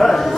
Thank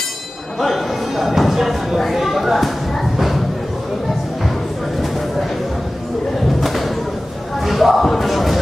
you.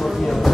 Держи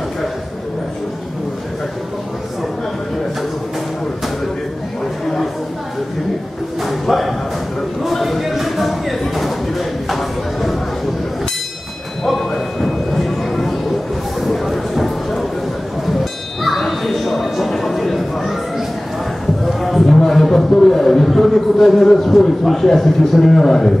повторяю, никто никуда не расходится, участники соревнований.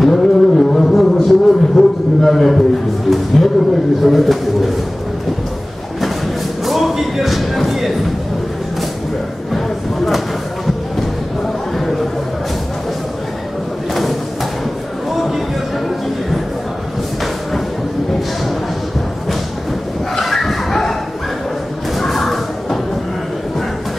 Я говорю, возможно, сегодня будут финальные поединки. Некоторые весовые категории. Руки держи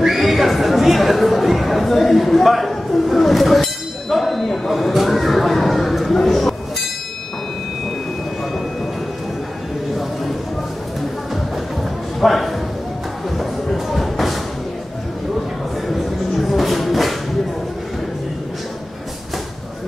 Двигайся.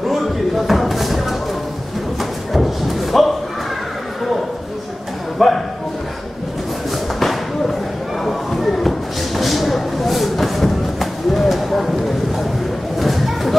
Руки.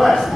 class.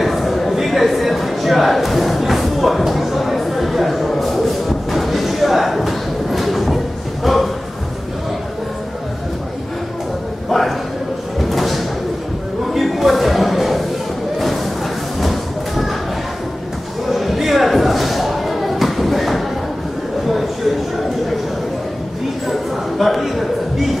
двигаться, пить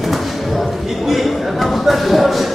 и пить, а там дальше больше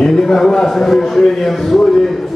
Единогласным решением судей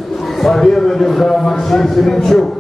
Победу держал Максим Семенчук.